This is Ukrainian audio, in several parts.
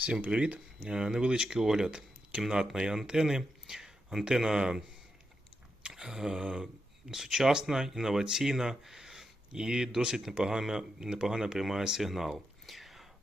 Всім привіт! Е, Невеличкий огляд кімнатної антени. Антена е, сучасна, інноваційна і досить непогано, непогано приймає сигнал.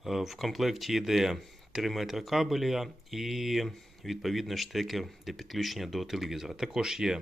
Е, в комплекті йде 3 метри кабеля і відповідно штекер для підключення до телевізора. Також є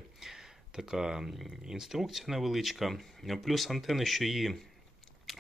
така інструкція невеличка. Плюс антени, що її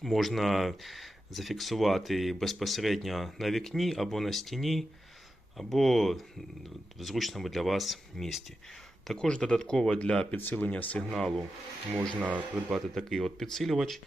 можна зафіксувати безпосередньо на вікні або на стіні, або в зручному для вас місці. Також додатково для підсилення сигналу можна придбати такий от підсилювач.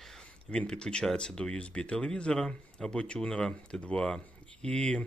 Він підключається до USB телевізора або тюнера T2 і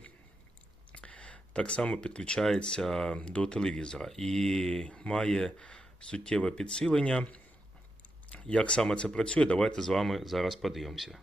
так само підключається до телевізора і має суттєве підсилення. Як саме це працює, давайте з вами зараз подивимося.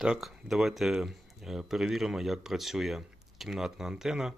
Так, давайте е, перевіримо, як працює кімнатна антена.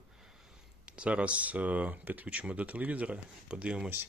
Зараз е, підключимо до телевізора подивимось,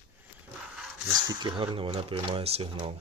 наскільки гарно вона приймає сигнал.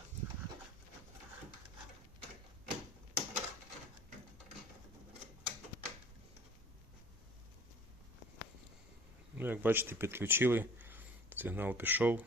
Ну, як бачите, підключили, сигнал пішов.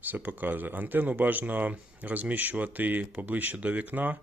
Все показує. Антенну бажано розміщувати поближче до вікна,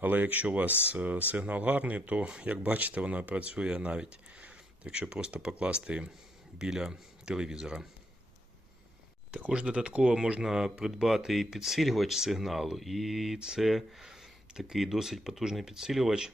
але якщо у вас е, сигнал гарний, то, як бачите, вона працює навіть якщо просто покласти біля телевізора. Також додатково можна придбати і підсилювач сигналу, і це такий досить потужний підсилювач.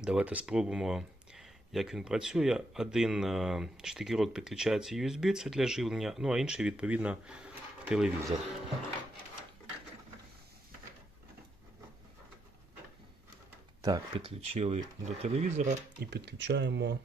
Давайте спробуємо, як він працює. Один е, штикерок підключається USB, це для живлення, ну а інший, відповідно, телевізор. Так, підключили до телевізора і підключаємо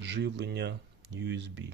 живлення USB.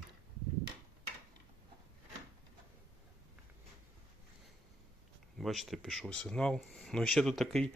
Бачите, пішов сигнал. Ну і ще тут такий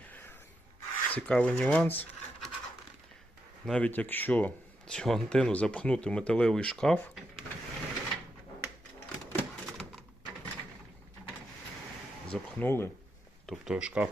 цікавий нюанс. Навіть якщо цю антенну запхнути в металевий шкаф, запхнули, тобто шкаф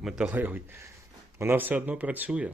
металевий, вона все одно працює.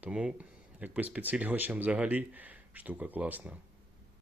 Тому, якби з підсилювачем взагалі штука класна.